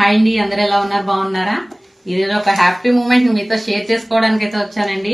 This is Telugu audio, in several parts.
హాయ్ అండి అందరు ఎలా ఉన్నారు? బాగున్నారా? ఇది ఒక హ్యాపీ మూమెంట్ మీతో షేర్ చేసుకోవడానికి అయితే వచ్చానండి.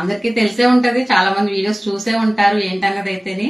అందరికీ తెలిసే ఉంటుంది చాలా మంది వీడియోస్ చూసే ఉంటారు ఏంటన్నది అయితేని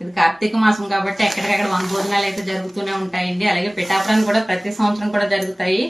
ఇది కార్తీక మాసం కాబట్టి ఎక్కడికక్కడ వన భోజనాలు అయితే జరుగుతూనే ఉంటాయండి. అలాగే పిఠాపురాన్ని కూడా ప్రతి సంవత్సరం కూడా జరుగుతాయి.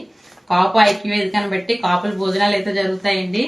కాపు ఐక్య బట్టి కాపుల భోజనాలు అయితే జరుగుతాయండి.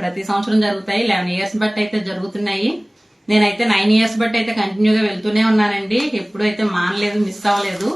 ప్రతి సంవత్సరం జరుగుతాయి. లెవెన్ ఇయర్స్ బట్టి అయితే జరుగుతున్నాయి. నేనైతే నైన్ ఇయర్స్ బట్టి అయితే కంటిన్యూగా వెళ్తూనే ఉన్నానండి. ఎప్పుడు అయితే మానలేదు మిస్ అవ్వలేదు.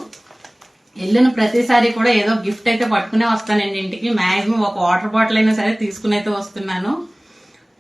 వెళ్ళిన ప్రతిసారి కూడా ఏదో గిఫ్ట్ అయితే పట్టుకునే వస్తానండి ఇంటికి. మాక్సిమం ఒక వాటర్ బాటిల్ అయినా సరే తీసుకుని అయితే వస్తున్నాను.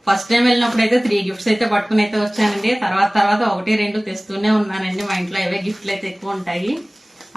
ఫస్ట్ టైం వెళ్ళినప్పుడు అయితే త్రీ గిఫ్ట్స్ అయితే పట్టుకుని అయితే వచ్చానండి. తర్వాత తర్వాత ఒకటి రెండు తెస్తూనే ఉన్నానండి. మా ఇంట్లో ఏవే గిఫ్ట్లు అయితే ఎక్కువ ఉంటాయి.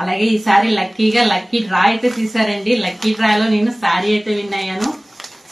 అలాగే ఈసారి లక్కీగా లక్కీ డ్రా అయితే తీసారండి లక్కీ డ్రాలో నేను శారీ అయితే విన్ అయ్యాను.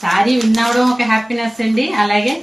శారీ విన్ అవడం ఒక హ్యాపీనెస్ అండి. అలాగే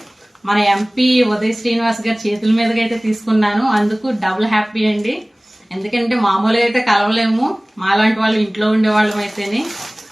మన ఎంపీ ఉదయ్ శ్రీనివాస్ గారి చేతుల మీదుగా అయితే తీసుకున్నాను. అందుకు డబుల్ హ్యాపీ అండి. ఎందుకంటే మామూలుగా అయితే కలవలేము. మాలాంటి వాళ్ళు ఇంట్లో ఉండే వాళ్ళం అయితేనే.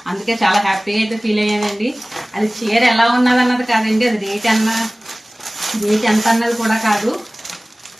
అందుకే చాలా హ్యాపీగా అయితే ఫీల్ అయ్యానండి. అది చీర ఎలా ఉన్నది అన్నది కాదండి. అది రేట్ అన్న రేట్ ఎంత అన్నది కూడా కాదు.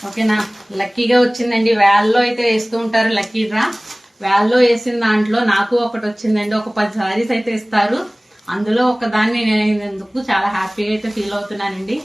ఓకేనా? లక్కీగా వచ్చిందండి. వ్యాల్లో అయితే వేస్తూ ఉంటారు లక్కీ డ్రా. వ్యాల్లో వేసిన దాంట్లో నాకు ఒకటి వచ్చిందండి. ఒక పది సారీస్ అయితే ఇస్తారు. అందులో ఒక దాన్ని నేను ఎందుకు చాలా హ్యాపీగా అయితే ఫీల్ అవుతున్నానండి.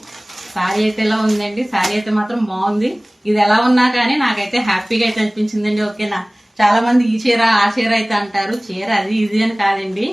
సారీ అయితే ఎలా ఉందండి. సారీ అయితే మాత్రం బాగుంది. ఇది ఎలా ఉన్నా కానీ నాకైతే హ్యాపీగా అయితే అనిపించిందండి. ఓకేనా? చాలా మంది ఈ చీర ఆ చీర అయితే అంటారు. చీర అది ఇది అని కాదండి.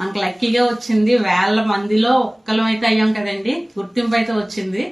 మనకు లక్కీగా వచ్చింది. వేల మందిలో ఒక్కలం అయితే అయ్యాం కదండి. గుర్తింపు అయితే వచ్చింది.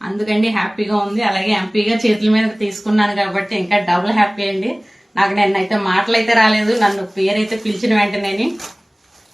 అందుకండి హ్యాపీగా ఉంది. అలాగే ఎంపీగా చేతుల మీద తీసుకున్నాను కాబట్టి ఇంకా డబుల్ హ్యాపీ అండి. నాకు నిన్నైతే మాటలు అయితే రాలేదు. నన్ను పేరు అయితే పిలిచిన వెంటనే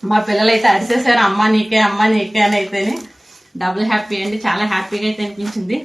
మా పిల్లలైతే అరిసేసారు. అమ్మ నీకే అమ్మ నీకే అని అయితేనే. డబుల్ హ్యాపీ అండి చాలా హ్యాపీగా అయితే అనిపించింది.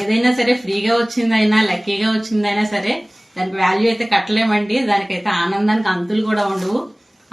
ఏదైనా సరే ఫ్రీగా వచ్చిందైనా లక్కీగా వచ్చిందైనా సరే దానికి వాల్యూ అయితే కట్టలేమండి. దానికైతే ఆనందానికి అంతులు కూడా ఉండవు.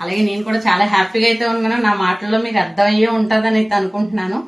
అలాగే నేను కూడా చాలా హ్యాపీగా అయితే ఉన్నాను. నా మాటల్లో మీకు అర్థమయ్యే ఉంటుందని అయితే అనుకుంటున్నాను.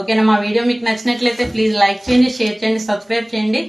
ఓకేనా మా వీడియో మీకు నచ్చినట్లయితే ప్లీజ్ లైక్ చేయండి షేర్ చేయండి సబ్స్క్రైబ్ చేయండి.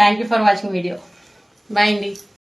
Thank you for watching video bye అండి.